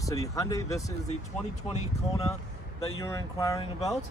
City Hyundai. This is the 2020 Kona that you were inquiring about.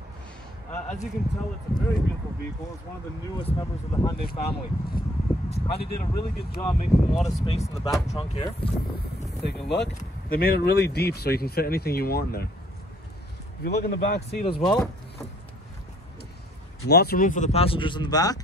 Uh, as you can tell, it's a very beautiful vehicle. It's one of the newest members of the Hyundai family. Hyundai did a really good job making a lot of space in the back trunk here. Take a look. They made it really deep so you can fit anything you want in there. If you look in the back seat as well, lots of room for the passengers in the back.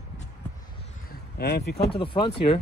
And if you come to the front here,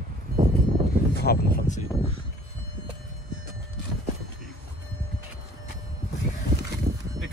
hop in the front seat.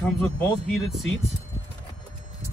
Comes with both heated seats.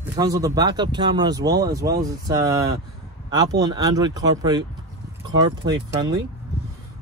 It comes with a backup camera as well, as well as it's uh, Apple and Android CarPlay, CarPlay friendly.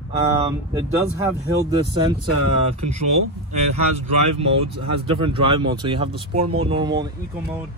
Um, it does have hill descent uh, control. It has drive modes. It has different drive modes. So you have the sport mode, normal, and eco mode,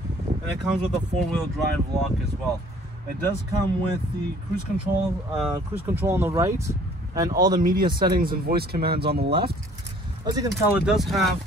and it comes with a four-wheel drive lock as well. It does come with the cruise control, uh, cruise control on the right, and all the media settings and voice commands on the left. As you can tell, it does have,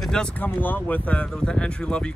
it does come along with uh, with the entry level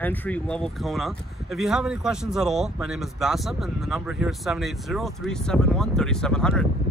entry level Kona. If you have any questions at all, my name is Bassam, and the number here is 780-371-3700.